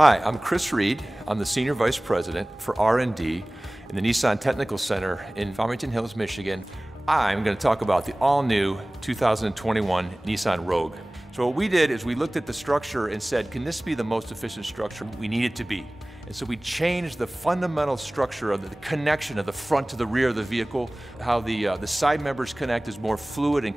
Hi, I'm Chris Reed. I'm the Senior Vice President for R&D in the Nissan Technical Center in Farmington Hills, Michigan. I'm going to talk about the all-new 2021 Nissan Rogue. So what we did is we looked at the structure and said, can this be the most efficient structure we need it to be? And so we changed the fundamental structure of the connection of the front to the rear of the vehicle, how the, uh, the side members connect is more fluid and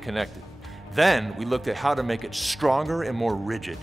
connected. Then we looked at how to make it stronger and more rigid.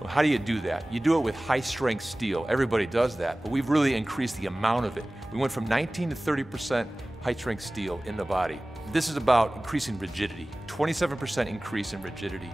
Well, how do you do that? You do it with high strength steel. Everybody does that, but we've really increased the amount of it. We went from 19 to 30% high strength steel in the body. This is about increasing rigidity, 27% increase in rigidity.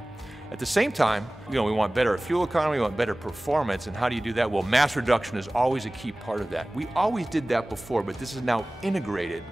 At the same time, you know, we want better fuel economy, we want better performance, and how do you do that? Well, mass reduction is always a key part of that. We always did that before, but this is now integrated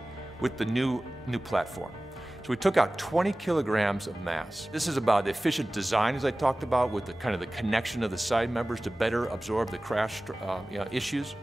with the new, new platform. So we took out 20 kilograms of mass. This is about the efficient design, as I talked about, with the kind of the connection of the side members to better absorb the crash uh, you know, issues.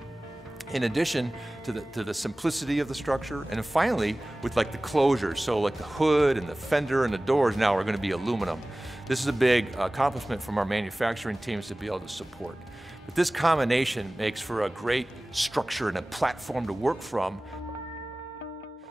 In addition to the, to the simplicity of the structure, and finally with like the closures, so like the hood and the fender and the doors now are going to be aluminum. This is a big accomplishment from our manufacturing teams to be able to support. But this combination makes for a great structure and a platform to work from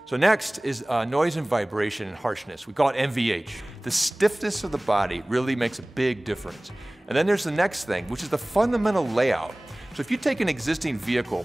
so next is uh, noise and vibration and harshness. We call it NVH. The stiffness of the body really makes a big difference. And then there's the next thing, which is the fundamental layout. So if you take an existing vehicle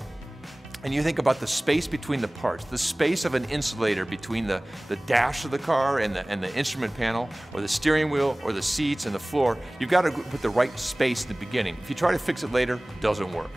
and you think about the space between the parts, the space of an insulator between the, the dash of the car and the, and the instrument panel, or the steering wheel, or the seats and the floor, you've got to put the right space in the beginning. If you try to fix it later, it doesn't work.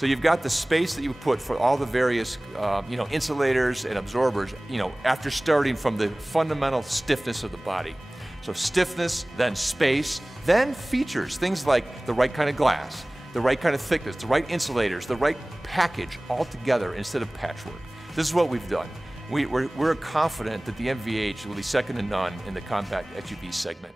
So you've got the space that you put for all the various, uh, you know, insulators and absorbers, you know, after starting from the fundamental stiffness of the body. So stiffness, then space, then features, things like the right kind of glass, the right kind of thickness, the right insulators, the right package all together instead of patchwork. This is what we've done. We, are we're confident that the NVH will be second to none in the compact SUV segment.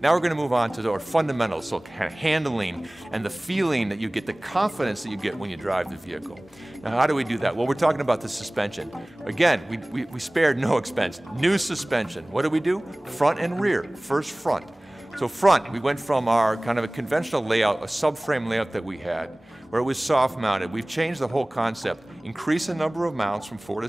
Now we're going to move on to our fundamentals, so kind of handling and the feeling that you get, the confidence that you get when you drive the vehicle. Now how do we do that? Well, we're talking about the suspension. Again, we, we, we spared no expense. New suspension. What do we do? Front and rear. First front. So front, we went from our kind of a conventional layout, a subframe layout that we had, where it was soft mounted. We've changed the whole concept, increase the number of mounts from four to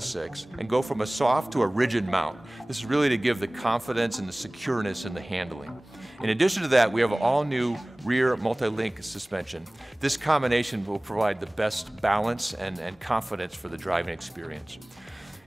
six, and go from a soft to a rigid mount. This is really to give the confidence and the secureness in the handling. In addition to that, we have an all-new rear multi-link suspension. This combination will provide the best balance and, and confidence for the driving experience.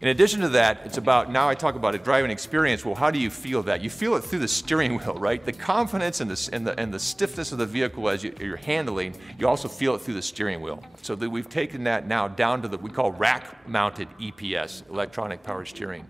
In addition to that, it's about, now I talk about a driving experience, well, how do you feel that? You feel it through the steering wheel, right? The confidence and the, and the, and the stiffness of the vehicle as you, are handling, you also feel it through the steering wheel. So that we've taken that now down to the, we call rack-mounted EPS, electronic power steering.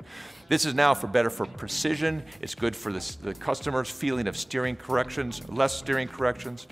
This is now for better for precision. It's good for the, the customer's feeling of steering corrections, less steering corrections.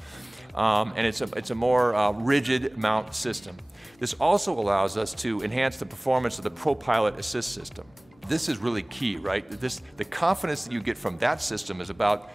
Um, and it's a, it's a more uh, rigid mount system. This also allows us to enhance the performance of the ProPilot Assist system. This is really key, right? This, the confidence that you get from that system is about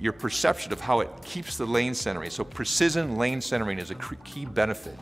your perception of how it keeps the lane centering. So precision lane centering is a key benefit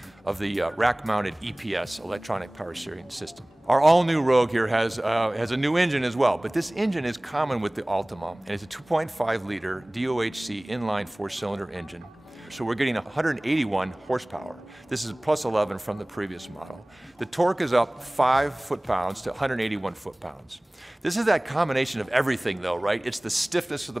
of the uh, rack-mounted EPS, electronic power steering system. Our all-new Rogue here has, uh, has a new engine as well, but this engine is common with the Altima, and it's a 2.5 liter DOHC inline four-cylinder engine. So we're getting 181 horsepower. This is plus 11 from the previous model. The torque is up 5 foot-pounds to 181 foot-pounds. This is that combination of everything though, right? It's the stiffness of the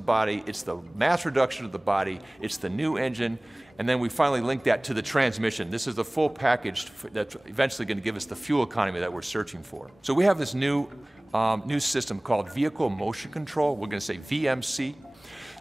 body, it's the mass reduction of the body, it's the new engine, and then we finally link that to the transmission. This is the full package that's eventually going to give us the fuel economy that we're searching for. So we have this new, um, new system called Vehicle Motion Control. We're going to say VMC.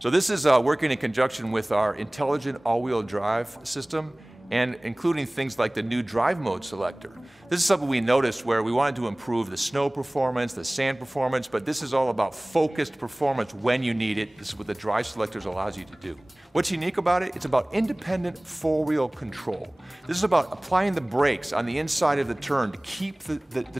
So this is uh, working in conjunction with our intelligent all-wheel drive system and including things like the new drive mode selector. This is something we noticed where we wanted to improve the snow performance, the sand performance, but this is all about focused performance when you need it. This is what the drive selectors allows you to do. What's unique about it? It's about independent four-wheel control. This is about applying the brakes on the inside of the turn to keep the, the, the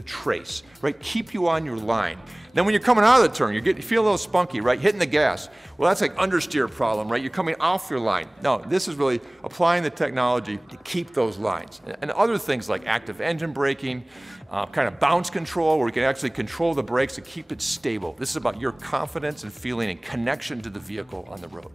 trace, right? Keep you on your line. Then when you're coming out of the turn, you're getting, you feel a little spunky, right? Hitting the gas. Well, that's like understeer problem, right? You're coming off your line. No, this is really applying the technology to keep those lines. And other things like active engine braking, uh, kind of bounce control, where you can actually control the brakes to keep it stable. This is about your confidence and feeling and connection to the vehicle on the road.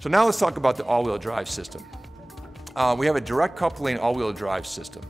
So now let's talk about the all-wheel drive system. uh, we have a direct coupling all-wheel drive system.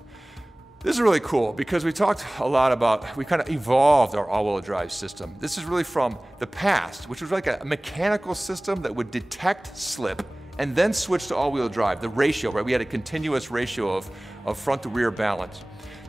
This is really cool because we talked a lot about, we kind of evolved our all-wheel drive system. This is really from the past, which was like a mechanical system that would detect slip and then switch to all-wheel drive, the ratio, right? We had a continuous ratio of, of front to rear balance.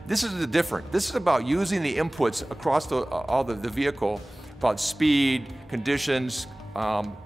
This is the different. This is about using the inputs across the, uh, all the, the vehicle, about speed, conditions, um,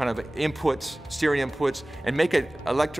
kind of inputs, steering inputs, and make a,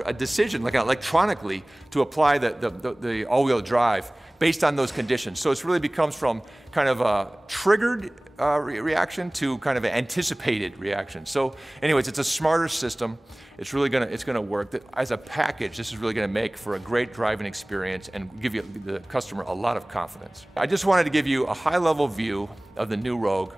a decision like electronically to apply the, the, the, the all-wheel drive based on those conditions. So it really becomes from kind of a triggered uh, re reaction to kind of an anticipated reaction. So anyways, it's a smarter system. It's really gonna, it's gonna work. As a package, this is really gonna make for a great driving experience and give you, the customer a lot of confidence. I just wanted to give you a high level view of the new Rogue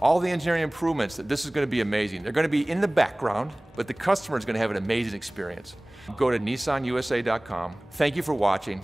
all the engineering improvements, this is going to be amazing. They're going to be in the background, but the customer is going to have an amazing experience. Go to nissanusa.com. Thank you for watching.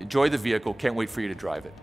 Enjoy the vehicle. Can't wait for you to drive it.